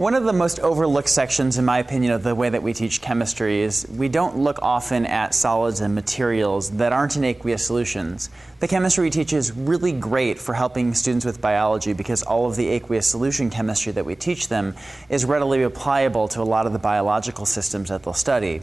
One of the most overlooked sections, in my opinion, of the way that we teach chemistry is we don't look often at solids and materials that aren't in aqueous solutions. The chemistry we teach is really great for helping students with biology because all of the aqueous solution chemistry that we teach them is readily applicable to a lot of the biological systems that they'll study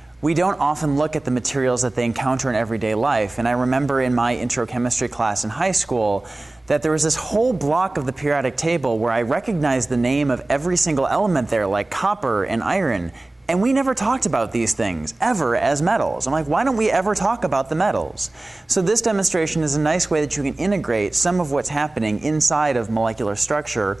we don't often look at the materials that they encounter in everyday life. And I remember in my intro chemistry class in high school that there was this whole block of the periodic table where I recognized the name of every single element there, like copper and iron. And we never talked about these things ever as metals. I'm like, why don't we ever talk about the metals? So, this demonstration is a nice way that you can integrate some of what's happening inside of molecular structure,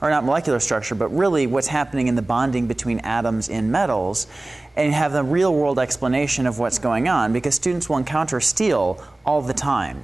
or not molecular structure, but really what's happening in the bonding between atoms in metals, and have a real world explanation of what's going on because students will encounter steel all the time.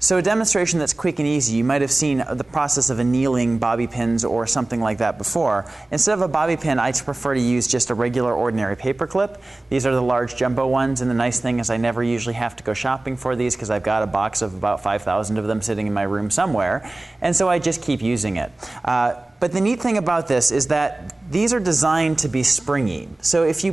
So a demonstration that's quick and easy, you might have seen the process of annealing bobby pins or something like that before. Instead of a bobby pin, I prefer to use just a regular ordinary paper clip. These are the large jumbo ones, and the nice thing is I never usually have to go shopping for these because I've got a box of about 5,000 of them sitting in my room somewhere, and so I just keep using it. Uh, but the neat thing about this is that these are designed to be springy. So if you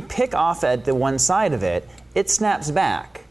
pick off at the one side of it, it snaps back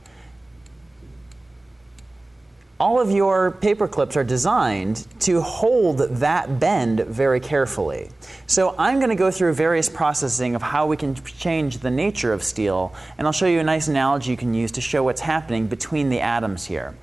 all of your paper clips are designed to hold that bend very carefully. So I'm going to go through various processing of how we can change the nature of steel, and I'll show you a nice analogy you can use to show what's happening between the atoms here.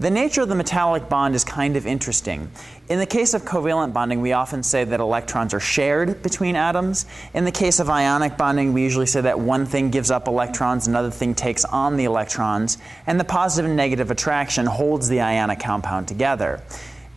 The nature of the metallic bond is kind of interesting. In the case of covalent bonding, we often say that electrons are shared between atoms. In the case of ionic bonding, we usually say that one thing gives up electrons, another thing takes on the electrons, and the positive and negative attraction holds the ionic compound together.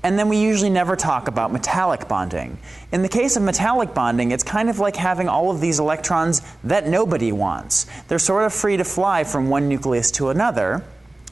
And then we usually never talk about metallic bonding. In the case of metallic bonding, it's kind of like having all of these electrons that nobody wants. They're sort of free to fly from one nucleus to another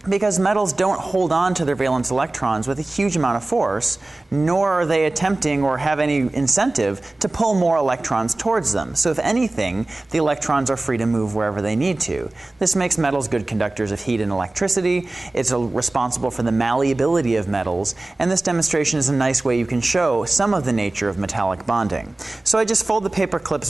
because metals don't hold on to their valence electrons with a huge amount of force, nor are they attempting or have any incentive to pull more electrons towards them. So, if anything, the electrons are free to move wherever they need to. This makes metals good conductors of heat and electricity. It's responsible for the malleability of metals, and this demonstration is a nice way you can show some of the nature of metallic bonding. So, I just fold the paper clips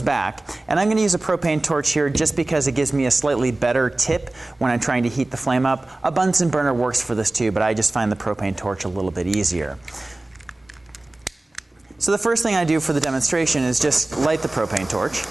back, and I'm going to use a propane torch here just because it gives me a slightly better tip when I'm trying to heat the flame up. Bunsen burner works for this too, but I just find the propane torch a little bit easier. So the first thing I do for the demonstration is just light the propane torch.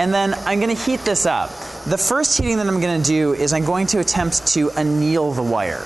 And then I'm going to heat this up. The first heating that I'm going to do is I'm going to attempt to anneal the wire.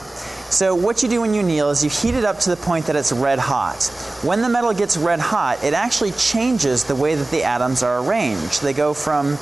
So what you do when you anneal is you heat it up to the point that it's red hot. When the metal gets red hot, it actually changes the way that the atoms are arranged. They go from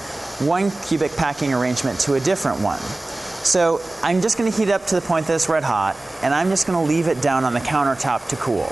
one cubic packing arrangement to a different one. So I'm just going to heat up to the point that it's red hot, and I'm just going to leave it down on the countertop to cool.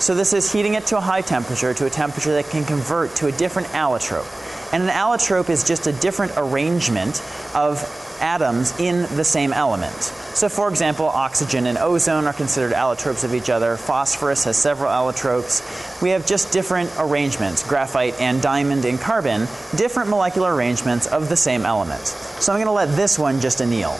So this is heating it to a high temperature, to a temperature that can convert to a different allotrope. And an allotrope is just a different arrangement of atoms in the same element. So, for example, oxygen and ozone are considered allotropes of each other. Phosphorus has several allotropes. We have just different arrangements, graphite and diamond and carbon, different molecular arrangements of the same element. So, I'm going to let this one just anneal.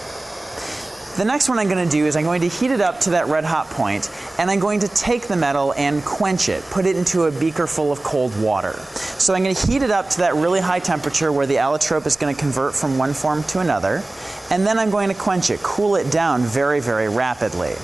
The next one I'm going to do is I'm going to heat it up to that red hot point, and I'm going to take the metal and quench it, put it into a beaker full of cold water. So I'm going to heat it up to that really high temperature where the allotrope is going to convert from one form to another, and then I'm going to quench it, cool it down very, very rapidly.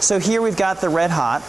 So here we've got the red hot,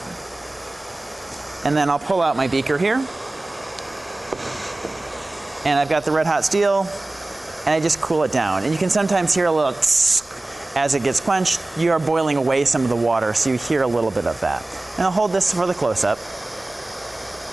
and then I'll pull out my beaker here, and I've got the red hot steel, and I just cool it down. And you can sometimes hear a little as it gets quenched. You are boiling away some of the water, so you hear a little bit of that. And I'll hold this for the close up.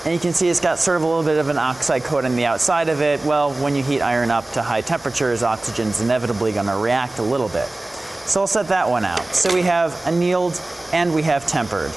And you can see it's got sort of a little bit of an oxide coat on the outside of it. Well, when you heat iron up to high temperatures, oxygen's inevitably going to react a little bit. So I'll set that one out. So we have annealed and we have tempered.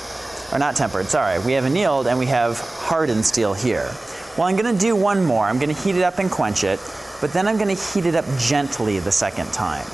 Or not tempered, sorry. We have annealed and we have hardened steel here. Well, I'm going to do one more. I'm going to heat it up and quench it but then I'm going to heat it up gently the second time.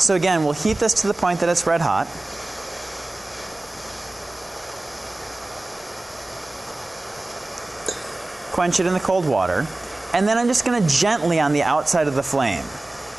So again, we'll heat this to the point that it's red hot. Quench it in the cold water. And then I'm just going to gently on the outside of the flame,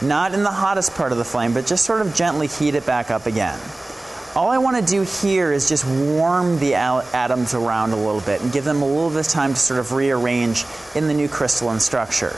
not in the hottest part of the flame, but just sort of gently heat it back up again. All I want to do here is just warm the atoms around a little bit and give them a little bit of time to sort of rearrange in the new crystalline structure.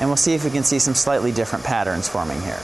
And we'll see if we can see some slightly different patterns forming here.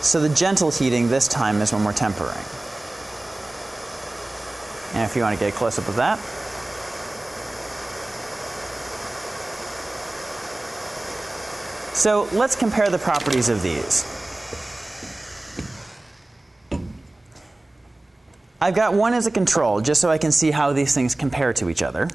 So the gentle heating this time is when we're tempering. And if you want to get a close up of that. So let's compare the properties of these. I've got one as a control, just so I can see how these things compare to each other.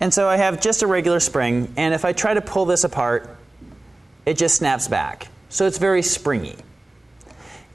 And so I have just a regular spring, and if I try to pull this apart, it just snaps back. So it's very springy.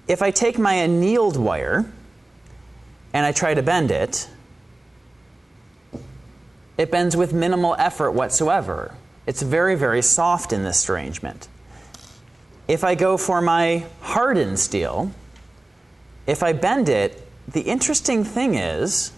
If I take my annealed wire and I try to bend it, it bends with minimal effort whatsoever. It's very, very soft in this arrangement. If I go for my hardened steel, if I bend it, the interesting thing is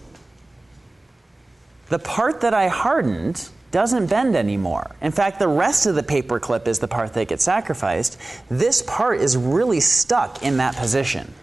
the part that I hardened doesn't bend anymore. In fact, the rest of the paper clip is the part that gets sacrificed. This part is really stuck in that position.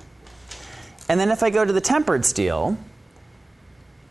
And then if I go to the tempered steel,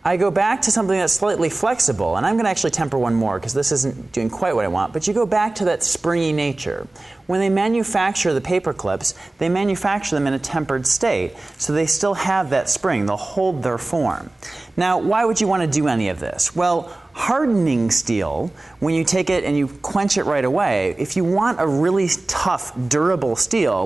I go back to something that's slightly flexible, and I'm going to actually temper one more because this isn't doing quite what I want, but you go back to that springy nature. When they manufacture the paper clips, they manufacture them in a tempered state, so they still have that spring. They'll hold their form. Now, why would you want to do any of this? Well, hardening steel, when you take it and you quench it right away, if you want a really tough, durable steel,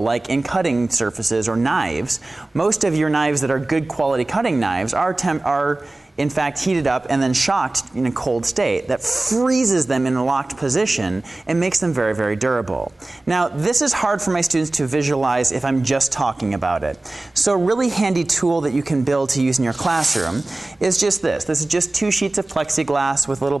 like in cutting surfaces or knives, most of your knives that are good quality cutting knives are, are in fact heated up and then shocked in a cold state that freezes them in a locked position and makes them very, very durable. Now, this is hard for my students to visualize if I'm just talking about it. So, a really handy tool that you can build to use in your classroom is just this. This is just two sheets of plexiglass with a little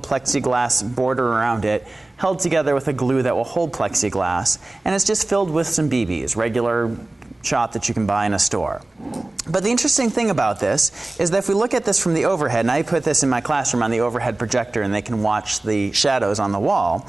plexiglass border around it held together with a glue that will hold plexiglass, and it's just filled with some BBs, regular shot that you can buy in a store. But the interesting thing about this is that if we look at this from the overhead, and I put this in my classroom on the overhead projector and they can watch the shadows on the wall,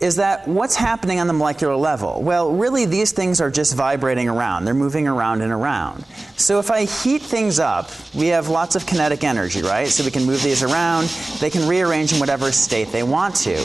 is that what's happening on the molecular level? Well, really, these things are just vibrating around. They're moving around and around. So if I heat things up, we have lots of kinetic energy, right? So we can move these around. They can rearrange in whatever state they want to.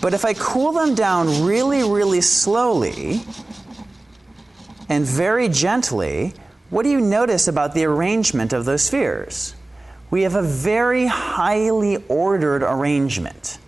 But if I cool them down really, really slowly, and very gently, what do you notice about the arrangement of those spheres? We have a very highly ordered arrangement.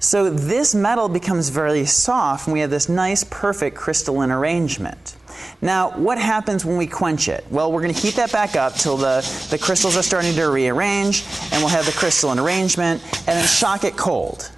So this metal becomes very soft and we have this nice, perfect crystalline arrangement. Now, what happens when we quench it? Well, we're going to heat that back up till the, the crystals are starting to rearrange, and we'll have the crystalline arrangement, and then shock it cold.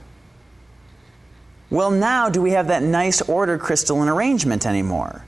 Well, now do we have that nice ordered crystalline arrangement anymore?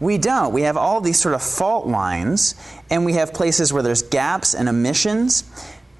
We don't. We have all these sort of fault lines, and we have places where there's gaps and emissions.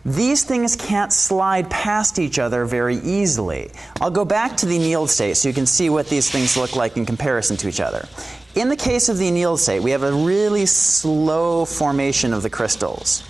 These things can't slide past each other very easily. I'll go back to the annealed state so you can see what these things look like in comparison to each other. In the case of the annealed state, we have a really slow formation of the crystals.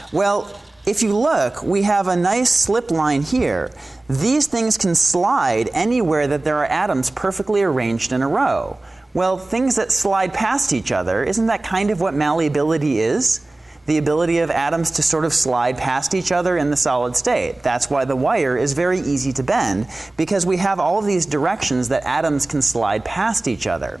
Well, if you look, we have a nice slip line here. These things can slide anywhere that there are atoms perfectly arranged in a row. Well, things that slide past each other, isn't that kind of what malleability is? The ability of atoms to sort of slide past each other in the solid state. That's why the wire is very easy to bend, because we have all of these directions that atoms can slide past each other.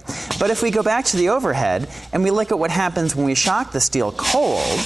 But if we go back to the overhead and we look at what happens when we shock the steel cold,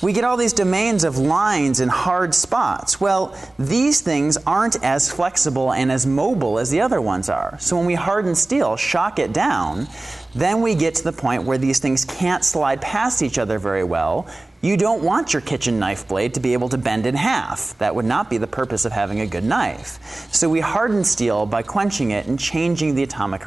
we get all these domains of lines and hard spots. Well, these things aren't as flexible and as mobile as the other ones are. So when we harden steel, shock it down, then we get to the point where these things can't slide past each other very well you don't want your kitchen knife blade to be able to bend in half. That would not be the purpose of having a good knife. So we harden steel by quenching it and changing the atomic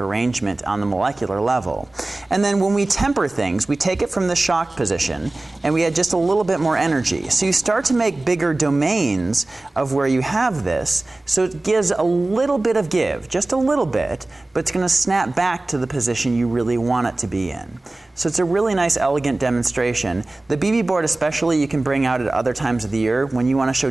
arrangement on the molecular level. And then when we temper things, we take it from the shock position and we add just a little bit more energy. So you start to make bigger domains of where you have this. So it gives a little bit of give, just a little bit, but it's going to snap back to the position you really want it to be in. So it's a really nice, elegant demonstration. The BB board, especially, you can bring out at other times of the year when you want to show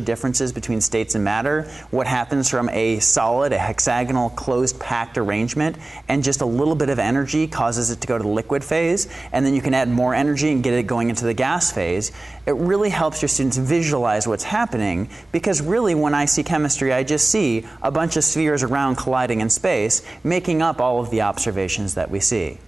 differences between states and matter, what happens from a solid, a hexagonal, closed, packed arrangement, and just a little bit of energy causes it to go to the liquid phase, and then you can add more energy and get it going into the gas phase. It really helps your students visualize what's happening because really, when I see chemistry, I just see a bunch of spheres around colliding in space, making up all of the observations that we see.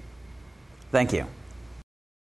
Thank you.